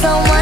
someone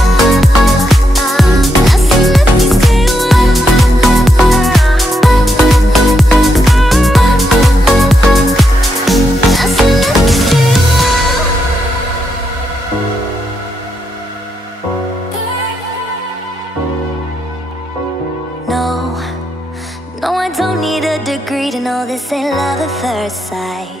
No, I don't need a degree to know this ain't love at first sight.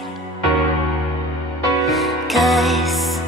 Cause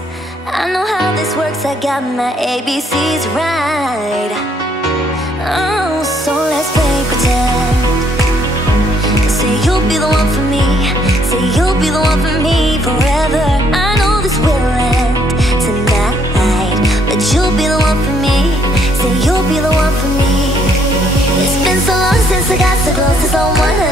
I know how this works, I got my ABCs right.